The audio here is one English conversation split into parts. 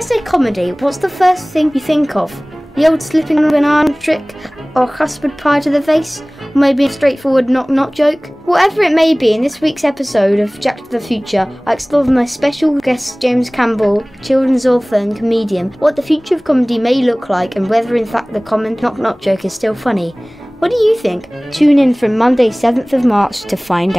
I say comedy, what's the first thing you think of? The old slipping of an arm trick, or a custard pie to the face, or maybe a straightforward knock knock joke? Whatever it may be, in this week's episode of Jack to the Future, I explore with my special guest James Campbell, children's author and comedian, what the future of comedy may look like and whether in fact the common knock knock joke is still funny. What do you think? Tune in from Monday 7th of March to find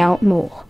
out more.